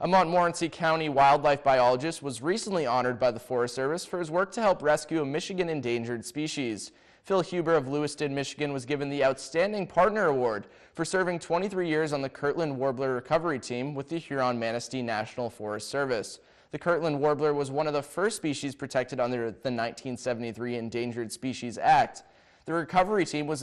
A Montmorency County wildlife biologist was recently honored by the Forest Service for his work to help rescue a Michigan endangered species. Phil Huber of Lewiston, Michigan was given the Outstanding Partner Award for serving 23 years on the Kirtland Warbler Recovery Team with the Huron-Manistee National Forest Service. The Kirtland warbler was one of the first species protected under the 1973 Endangered Species Act. The recovery team was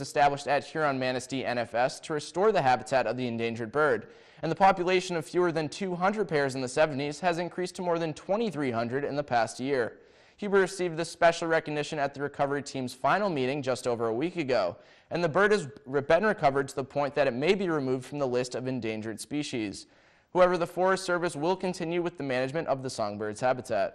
established at Huron-Manistee NFS to restore the habitat of the endangered bird, and the population of fewer than 200 pairs in the 70s has increased to more than 2,300 in the past year. Huber received this special recognition at the recovery team's final meeting just over a week ago, and the bird has been recovered to the point that it may be removed from the list of endangered species. However, the Forest Service will continue with the management of the songbird's habitat.